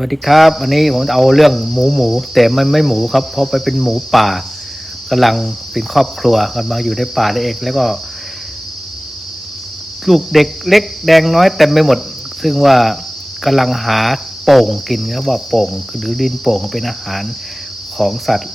วัสดีครับ วันนี้ผมเอาเรื่องหมูหมูแต่มันไม่หมูครับ เพราะไปเป็นหมูป่ากำลังเป็นครอบครัวกันมาอยู่ในป่าได้เองแล้วก็ ลูกเด็กเล็กแดงน้อยเต็มไปหมด ซึ่งว่ากำลังหาโป่งกินครับว่าโป่งหรือดินโป่งเป็นอาหารของสัตว์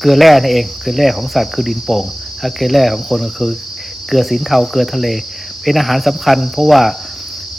เกลือแร่นั่นเองเกลือแร่ของสัตว์คือดินโป่งถ้าเกลือแร่ของคนก็คือ เกลือสินเทาเกลือทะเล เป็นอาหารสำคัญ เพราะว่า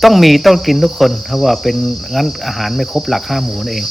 ต้องมีต้องกินทุกคนเพราะว่าเป็นงั้นอาหารไม่ครบหลักห้าหมูนั่นเอง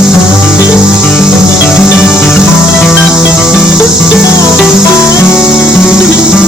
什么问题？没有问题。对，对对对。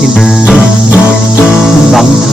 今天是新郎。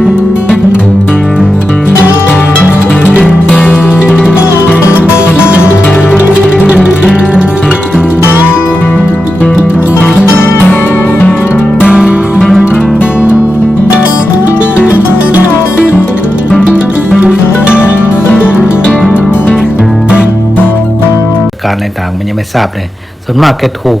การอะไรต่างมันยังไม่ทราบเลย ส่วนมากแกถูก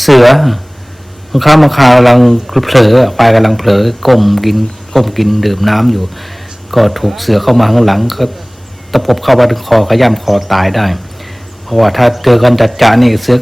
เสือบางครั้งบางคราวกำลังเผลอไปกำลังเผลอก้มกินก้มกินดื่มน้ำอยู่ ก็ถูกเสือเข้ามาข้างหลังก็ตะปบเข้ามาถึงคอขย่ำคอตายได้ เพราะว่าถ้าเจอกันจัดจานี่เสือ